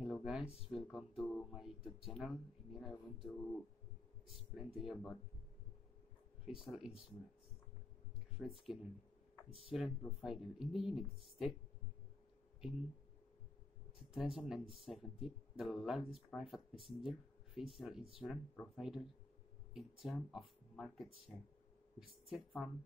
Hello guys, welcome to my YouTube channel. In here I want to explain to you about facial insurance. Fred Skinner, insurance provider in the United States. In 2017, the largest private passenger facial insurance provider in terms of market share, with State Farm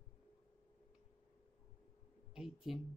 18.1%,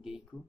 Geico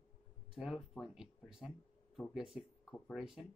12.8%, Progressive Corporation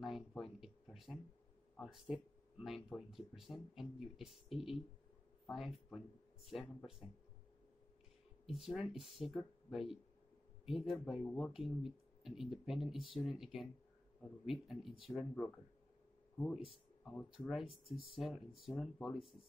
9.8%, Allstate 9.3%, and USAA 5.7%. Insurance is secured by either by working with an independent insurance agent or with an insurance broker who is authorized to sell insurance policies.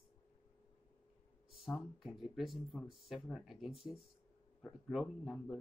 Some can represent from several agencies or a growing number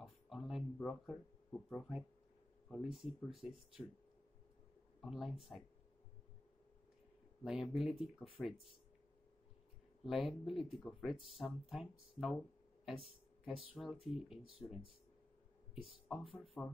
of online brokers who provide policy purchase through online site. Liability coverage. Liability coverage, sometimes known as casualty insurance, is offered for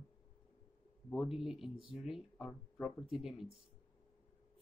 bodily injury or property damage,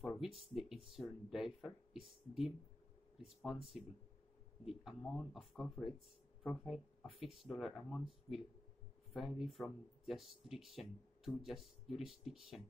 for which the insurance driver is deemed responsible. The amount of coverage provided a fixed dollar amount will vary from jurisdiction to just jurisdiction.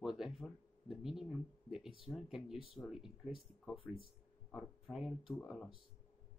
Whatever the minimum, the insurance can usually increase the coverage or prior to a loss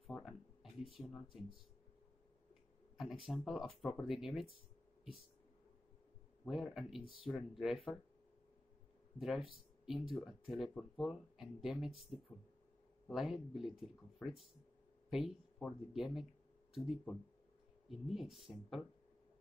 for an additional change. An example of property damage is where an insurance driver drives into a telephone pole and damages the pole. Liability coverage pays for the damage to. In the example,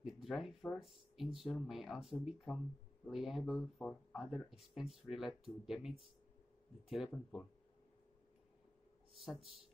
the driver's insurance may also become liable for other expenses related to damage the telephone pole, such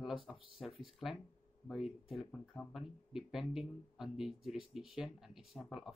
a loss of service claim by the telephone company, depending on the jurisdiction. An example of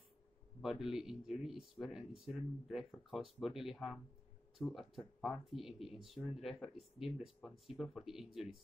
bodily injury is where an insurance driver causes bodily harm to a third party and the insurance driver is deemed responsible for the injuries.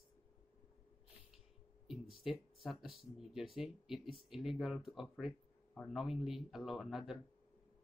In states such as New Jersey, it is illegal to operate or knowingly allow another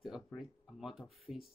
to operate a motor vehicle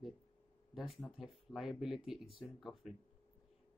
that does not have liability insurance coverage.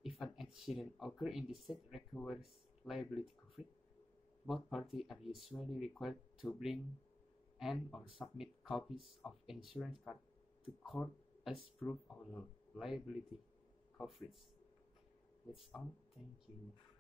If an accident occurs in the state requires liability coverage, both parties are usually required to bring and or submit copies of insurance card to court as proof of liability coverage. That's all. Thank you.